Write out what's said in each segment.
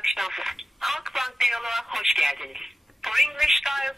akşamlar. Halkbank Diyaloğa hoş geldiniz. For English Dial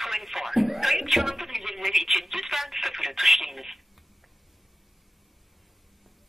24. Kayıt çalıntı bildirimleri için lütfen sıfırı tuşlayınız.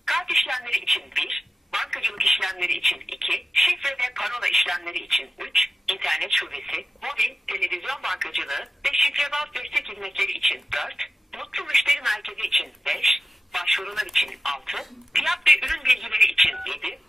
Kart işlemleri için 1, bankacılık işlemleri için 2, şifre ve parola işlemleri için 3, internet şubesi, mobil, televizyon bankacılığı ve şifrebaz destek hizmetleri için 4, mutlu müşteri merkezi için 5, başvurular için 6, fiyat ve ürün bilgileri için 7,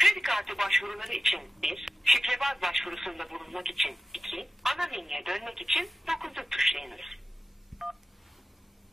kredi kartı başvuruları için 1, şifrebaz başvurusunda bulunmak için 2, ana menüye dönmek için 9'u tuşlayınız.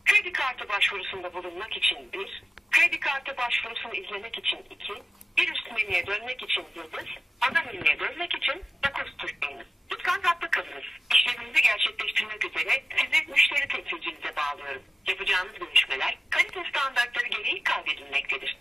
Kredi kartı başvurusunda bulunmak için 1, kredi kartı başvurusunu izlemek için 2, bir üst menüye dönmek için yıldız, ana menüye dönmek için 9 tuşlayınız. Lütfen hatta kalınız. İşleminizi gerçekleştirmek üzere sizi müşteri temsilcinize bağlıyorum. Yapacağınız görüşmeler kalite standartları gereği kaydedilmektedir.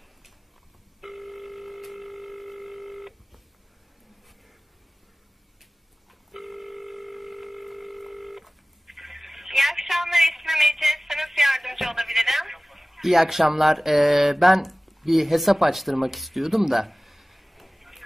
İyi akşamlar ismim Ece. Nasıl yardımcı olabilirim? İyi akşamlar. Ee, ben bir hesap açtırmak istiyordum da.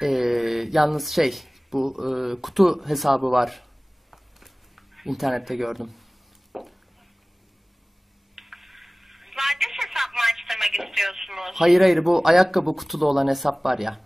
Ee, yalnız şey, bu e, kutu hesabı var. İnternette gördüm. Vades hesap mı açtırmak istiyorsunuz? Hayır hayır bu ayakkabı kutulu olan hesap var ya.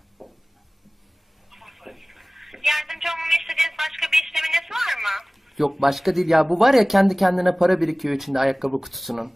Yardımcı olmamı istediğiniz başka bir işleminiz var mı? Yok başka değil ya bu var ya kendi kendine para birikiyor içinde ayakkabı kutusunun.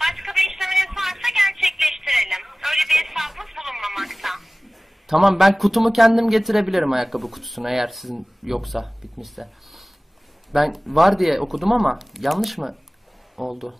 Başka bir işleminiz varsa gerçekleştirelim. Öyle bir hesabımız bulunmamakta. Tamam ben kutumu kendim getirebilirim ayakkabı kutusuna eğer sizin yoksa bitmişse. Ben var diye okudum ama yanlış mı oldu?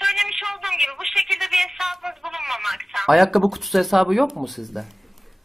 Söylemiş olduğum gibi bu şekilde bir hesabımız bulunmamakta. Ayakkabı kutusu hesabı yok mu sizde?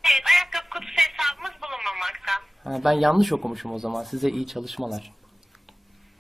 Evet ayakkabı kutusu hesabımız bulunmamakta. Ha, ben yanlış okumuşum o zaman. Size iyi çalışmalar.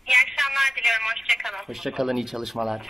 İyi akşamlar diliyorum. Hoşçakalın. Hoşçakalın iyi çalışmalar.